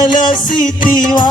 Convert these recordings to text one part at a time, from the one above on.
అలసితివా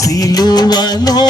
సిలువలో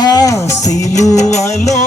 ఆ సిలువలో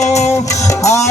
ఆ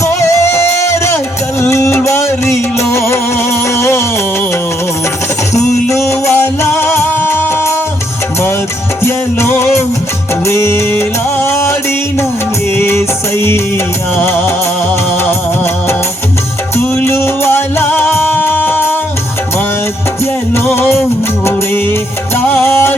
గోర కల్వరిలో తులువలా మధ్యలో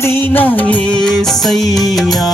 వేలాడిన ఏసయ్యా.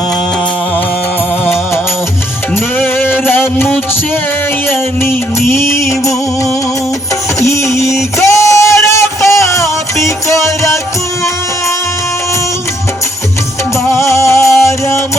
నేరము చేయని నీవు ఈ కోర పాపి కొరకు భారమైన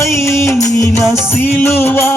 సిలువా.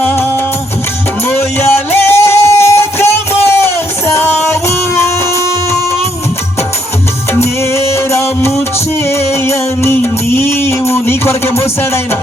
నేరము చేయని నీవు నీ కొరకే మోసాడు ఆయన.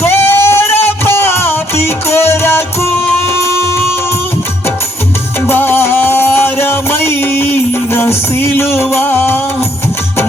ఘోర పాపి కొరకు భారమైన సిలువా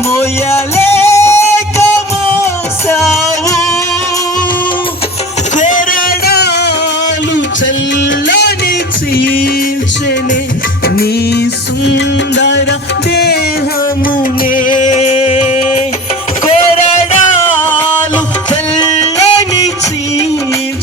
మోయలేక మోసావు. కొరడాలు చల్లని చీ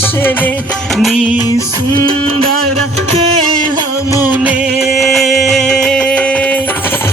చీల్చెనే నీ సుందర దేహమునే.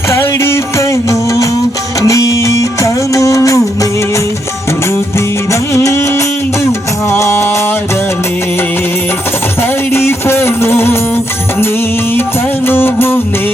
తడిపెను నీ తనువునే రుదిరంగు ధారలే తడిపెను నీ తనుగునే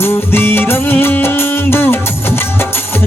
రుదిరంగు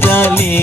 రలే